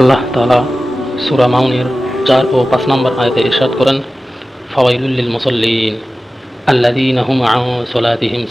আল্লাহ তালা সুরা মাউনের চার ও পাঁচ নম্বর আয়তে ইরশাদ করেন ফাওয়াইলুল্লিল মুসল্লিন আল্লাদিন হুম আউ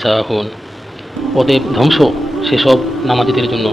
সাহুন। ওদের ধ্বংস সেসব নামাজিদের জন্য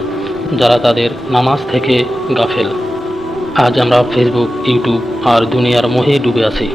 যারা তাদের নামাজ থেকে গাফেল। আজ আমরা ফেসবুক, ইউটিউব আর দুনিয়ার মোহে ডুবে আছি।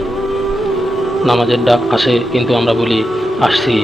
নামাজের ডাক আসে কিন্তু আমরা বলি, আসছি।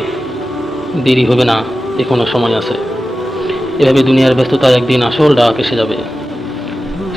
দেরি হবে না, এখনও সময় আছে। এভাবে দুনিয়ার ব্যস্ততা একদিন আসল ডাক এসে যাবে।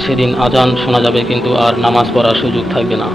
সেদিন আজান শোনা যাবে, কিন্তু আর নামাজ পড়ার সুযোগ থাকবে না।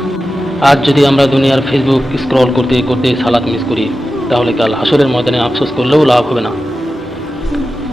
আজ যদি আমরা দুনিয়ার ফেসবুক স্ক্রল করতে করতে সালাত মিস করি, তাহলে কাল হাসরের ময়দানে আফসোস করলেও লাভ হবে না।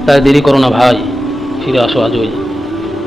তাই দেরি করো না ভাই, ফিরে আসো আজই।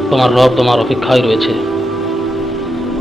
তোমার রব তোমার অপেক্ষায় রয়েছে।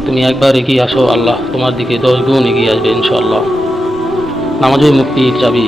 তুমি একবার এগিয়ে আসো, আল্লাহ তোমার দিকে দশ গুণ এগিয়ে আসবে, ইনশাআল্লাহ। নামাজই মুক্তির চাবি,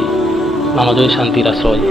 নামাজই শান্তির আশ্রয়।